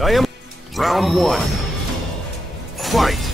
I am... Round one. Fight!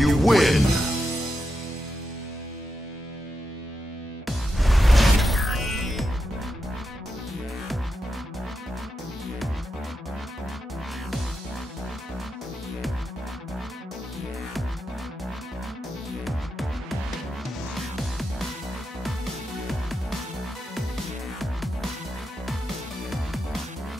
You win!